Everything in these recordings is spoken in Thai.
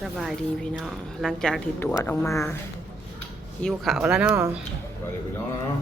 สบายดีพี่น้อง หลังจากที่ตรวจออกมาหิวเขาวแล้วเนาะไปเลยพี่น้องนะ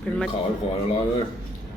เพิ่นมาขอให้ขอร้อยเลย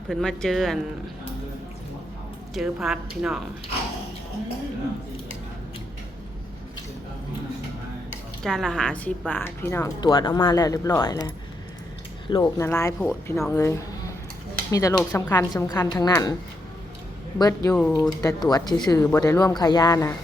เพิ่นมาเจออันเจอพัดพี่น้องจานละหาสิบบาท พี่น้องตรวจออกมาแล้วเรียบร้อยแล้วโรคน่ะร้ายโผดพี่น้องเลยมีแต่โรคสำคัญสำคัญทั้งนั้น เบิดอยู่แต่ตรวจซื่อๆบ่ได้ร่วมขายานะ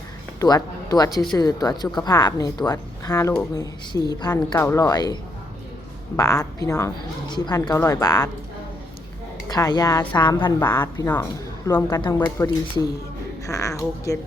ตรวจตรวจซื่อๆตรวจสุขภาพนี่ตรวจห้าโรคนี่สี่พันเก้าร้อยบาทพี่น้องสี่พันเก้าร้อยบาทขายาสามพันบาทพี่น้องรวมกันทั้งเบิดพอดีสี่ห้าหกเจ็ด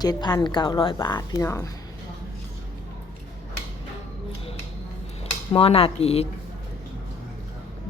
เจ็ดพันเก้าร้อยบาทพี่น้องหมอนัดอีก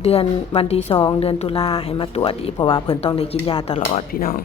เดือนวันที่สองเดือนตุลาให้มาตรวจอีกเพราะว่าเพิ่นต้องได้กินยาตลอดพี่น้อง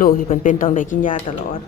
ลูกที่เพิ่นเป็นต้องได้กินยาตลอด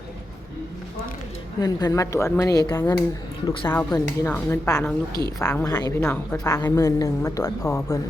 เงินเพิ่นมาตรวจมื้อนี้ก็เงินลูกสาวเพิ่นพี่น้องเงินป้าน้องยุกิฝากมาให้พี่น้องเพิ่นฝากให้หมื่นหนึ่งมาตรวจพอเพิ่น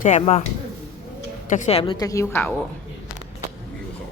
แสบบ่จักแสบหรือจักหิวเขาวมีเขา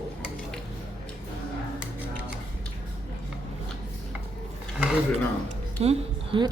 ไม่ใช่เสียหน้าหึหึ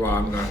หวานนะ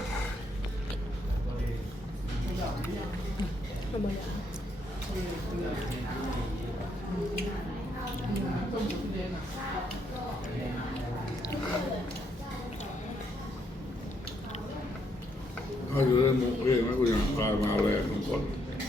ถ้าอยู่ในมุกเองนะกูยังกลายมาแรงทุกคน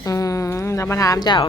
อืมเรามาถามเจ้า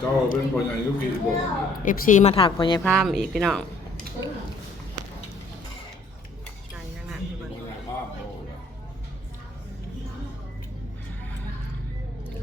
เจ้าเป็นปัญญายุกิบอก FC มาถักพญายพามอีกพี่น้อง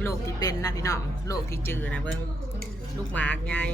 โรคที่เป็นนะพี่น้องโรคที่จือนะเบิ่งลูกหมากใหญ่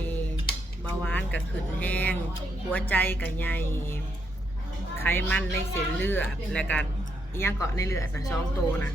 เบาหวานกับขึ้นแห้ง หัวใจกับใหญ่ไขมันในเส้นเลือดและก็อีหยังเกาะในเลือดนะสองโตนะ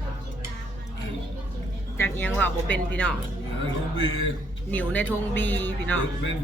จากเอียงว่าบ่เป็นพี่น้องในทุกปีนิ้วในทงบีพี่น้องเล่น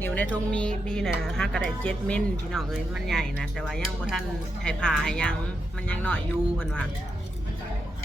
นิ้วในทงมีบีนะฮักกระไดเจ็ดเม่นพี่น้องเอ้ยมันใหญ่นะแต่ว่ายังบ่ทันให้ผ่าให้ยังมันยังหน้อยอยู่เพิ่นว่า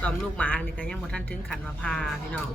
ตอมลูกหมากนี่ก็ยังบ่ทันถึงขันว่าผ่าพี่น้อง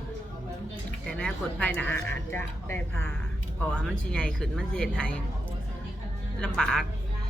แต่ในอนาคตภายน้าอาจจะได้ผ่าเพราะว่ามันสิใหญ่ขึ้นมันสิเฮ็ดให้ลำบาก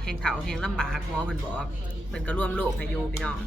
แห่งเฒ่าแห่งลำบากหมอเพิ่นบอกเพิ่นก็ร่วมโลกให้อยู่พี่น้อง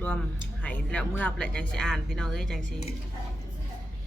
ร่วมให้แล้วเมื่อและจังสิอ่าน พี่น้องเอ้ยจังสิ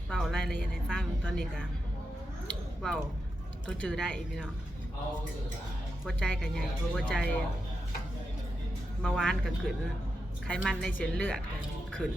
เว้ารายละเอียดให้ฟังตอนนี้ก็เว้าตัวจือได้พี่น้องหัวใจกับใหญ่หัวใจเบาหวานก็ขึ้น ไขมันในเส้นเลือดก็ขึ้น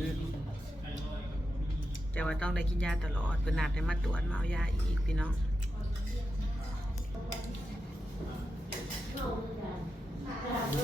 แต่ว่าต้องได้กินยาตลอดเป็นนัดให้มาตรวจมาเอายาอีกพี่น้อง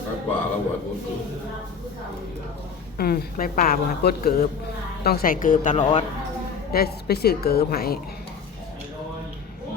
ไปป่าแล้วไหวบนกูอืมไปป่าบ่ให้กดเกิบต้องใส่เกิบตลอด ได้ไปซื้อเกิบให้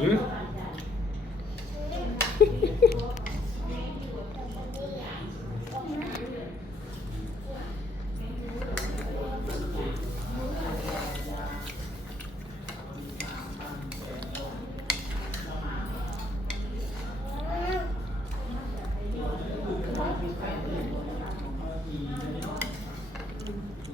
นี่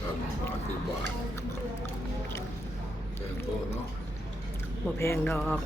กันมาสิบบาทเป็นโตเนาะ บ่แพงดอก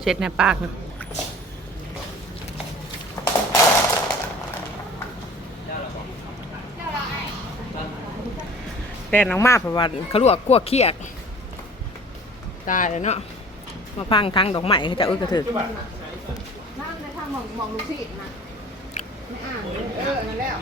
เช็ดในปากนะ แต่น้องมาเพราะว่าเขาลวกกลัวเคียกตายเลยเนาะมาพังทั้งดอกไม้เขาจะอึกกระถึกนั่งในทางมองมองลูกศิษย์นะไม่อ่านเออนั่นแล้ว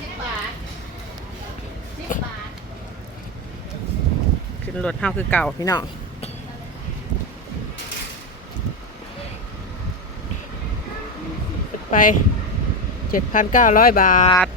สิบบาทสิบบาทขึ้นรถเฮาคือเก่าพี่น้องไปเจ็ดพันเก้าร้อยบาท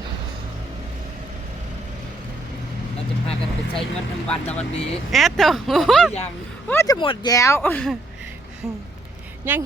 ช้เงินทั้งวันในวันนี้แอดตัวโอ้โหยังโอ้จะหมดแล้ว ยัง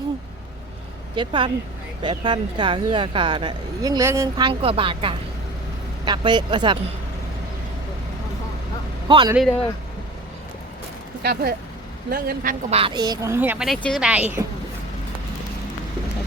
เจ็ดพันแปดพันค่าเฮือค่าน่ะยังเหลือเงินพันกว่าบาทกะกลับไปว่าสัตว์ห่อนอะไรเด้อกลับไปเหลือเงินพันกว่าบาทเองยังไม่ได้ซื้อใด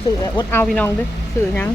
สื่ออดเอาพี่น้องด้วยสื่อหยัง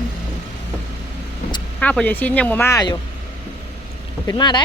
ห้าพอยายชิ้นยังมามาอยู่เป็นมาได้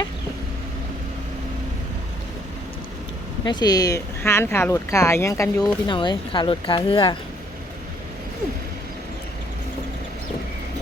นี่สิหานขาหลุดขายังกันอยู่พี่น้องเอ้ยขาหลุดขาเหือ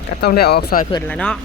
ก็ต้องได้ออกซอยเพิ่นแล้วเนาะ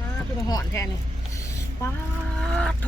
ป้าคือมาหอนแทนนี่ป้าดโถ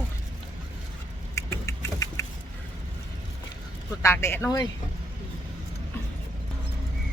สุดตากแดดเนาะเว้ย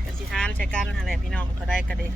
กันสิหานใช้กันอะไรพี่น้องเขาได้กันเด้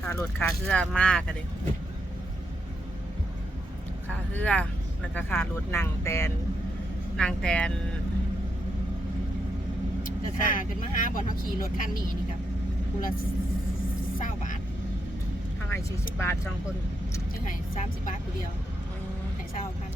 ขาหลุดขาเหือมากกันเด้ขาเหือแล้วก็ขาหลุดหนังแตน นางแตนจะค่าขึ้นมาหาบอลเขาขี่รถคันนี้นี่ครับคูละเศร้าบาททางไอสี่สิบบาทสองคนจะให้สามสิบบาทคนเดียวให้เศร้าพัน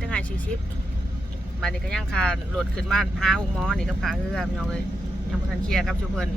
จังไงสี่สิบบัดนี้ก็ย่างคาโหลดขึ้นมาหาหงหมอนี่กับขาเรือพี่น้องเลยยังบ่ทันเคลียร์กับชุเพิ่น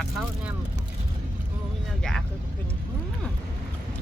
ากเขาเนมอืมมีแนวอยากคือกิน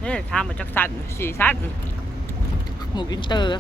นี่ทำมาจากสันสีสันหมูอินเตอร์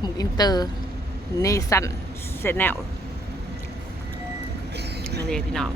หมูอินเตอร์นีสันเซนแนลนั่นเองพี่น้อง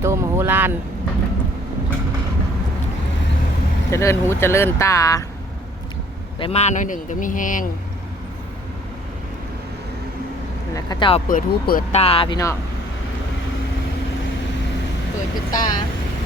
โตมโหฬารเจริญหูเจริญตาไปมาหน่อยหนึ่งก็มีแห้งแล้วเขาเจ้าเปิดหูเปิดตาพี่น้องเปิดจุดตา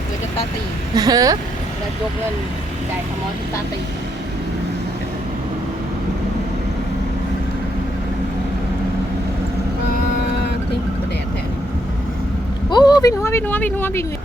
เปิดจุดตาตีเฮ้อแล้วยกเงินจ่ายขโมยจุดตาตีอ่าติ๊กประแดดแทน โอ้บินหัวบินหัวบินหัวบิน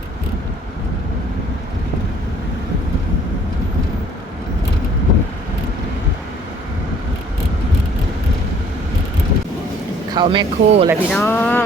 เขาแมคโครแหละพี่น้อง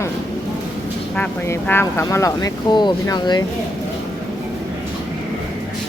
ภาพพยายภาพเขามาเลาะแมคโคพี่น้องเอ้ย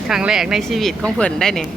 ครั้งแรกในชีวิตของเพิ่นได้เนี่ย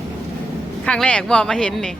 ครั้งแรกบอกมาเห็นเนี่ย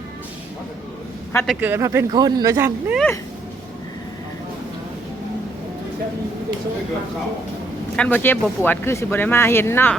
พัดแต่เกิดมาเป็นคนโดยฉันเนี่ย คันบ่เจ็บบ่ปวดคือสิบ่ได้มาเห็นเนาะ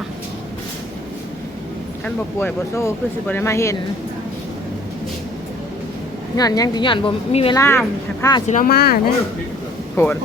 คันบ่ป่วยบ่โซคือสิบ่ได้มาเห็นย้อนยังสิย้อนบ่มีเวลาถ้าพาสิเรามาเด้อโหด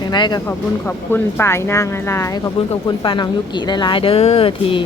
จังไดก็ขอบคุณขอบคุณป้ายนางหลายๆขอบคุณขอบคุณป้าน้องยุกิหลายๆเด้อที่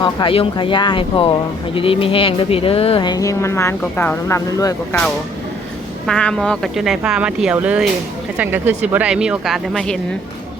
ออกขายมขายาให้พอให้อยู่ดีมีแห้งเด้อพี่เด้อให้แห้งมันมันๆกว่าเก่าน้ำลำรวยๆกว่าเก่ามาหาหมอกับจนได้พามาเที่ยวเลยกระจังก็คือสิบได้มีโอกาสได้มาเห็น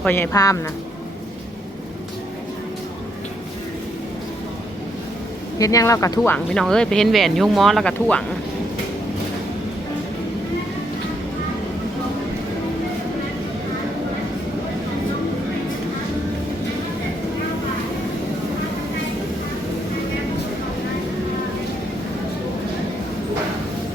พ่อใหญ่ภาพนะเห็นยังเรากระถ่วงพี่น้องเอ้ยไปเห็นแหวนยุงมอเรากระถ่วง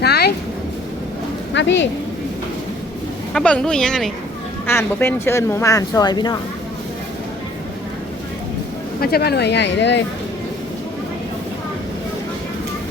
ใช่มาพี่ มาเบิ่งดูอีกยังอันนี้อ่านบ่เป็นเชิญหมูมาอ่านซอยพี่น้องมันใช่บ้านหน่วยใหญ่เลย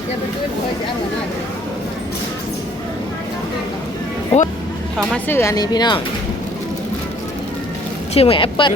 อย่าไปซื้อเคยจะเอาหัวหน้าโอ๊ยขามาซื้ออันนี้พี่น้องชื่อเหมือนแอปเปิ้ล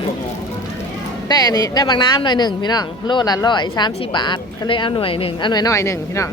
แต่อันนี้ได้บางน้ำหน่อยหนึ่งพี่น้องโลละร้อยสามสิบบาทก็เลยเอาหน่วยหนึ่งเอาหน่วยหน่อยหนึ่งพี่น้อง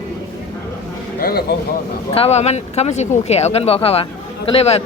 แล้วเขาเขาเขาว่ามันเขามันสิคู่แขวกันบอกเขาว่าก็เลยว่า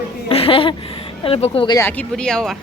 ก็เลยประคูก็อยากกินผู้เดียวอะ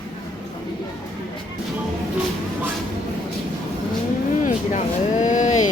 อืมพี่น้องเอ้ย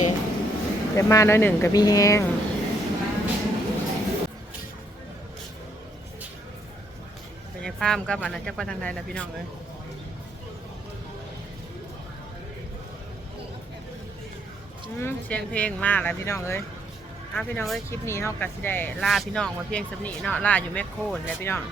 แต่มาหน่อยหนึ่งกับพี่แห้งไปยังฟาร์มกับอันนั้นจักไปทางใดแล้วพี่น้องเอ้ยอืมเสียงเพลงมากแล้วพี่น้องเอ้ย อ้าพี่น้องเอ้ยคลิปนี้เฮาก็สิได้ลาพี่น้องมาเพียงสำนีเนาะลาอยู่แมคโคนี่แหละพี่น้อง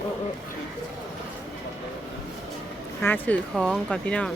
โอ้โอ้หาซื้อของก่อนพี่น้อง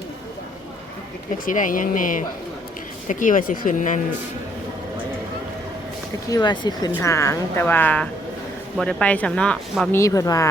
เล็กสิได้หยังแน่ตะกี้ว่าสิขึ้นนั่นตะกี้ว่าสิขึ้นหางแต่ว่าบ่ได้ไปสำเนาะบ่มีเพิ่นว่า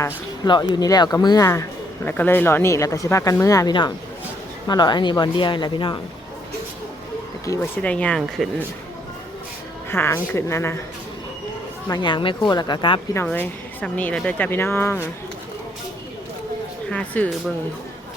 เลาะอยู่นี่แล้วก็เมื่อแล้วก็เลยเลาะนี่แล้วก็สิพากันเมื่อพี่น้องมาเลาะอันนี้บอลเดียวนี่แหละพี่น้องตะกี้ว่าสิได้ย่างขึ้น หางขึ้นนะนะบางอย่างไม่โคแล้วก็กรับพี่น้องเอ้ยสำนีแล้วเด้อจ้าพี่น้องหาสื่อเบิง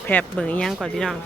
แผบเบิงยังก่อนพี่น้อง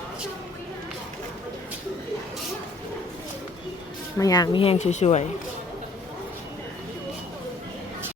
บางอย่างมีแห้งสวยๆ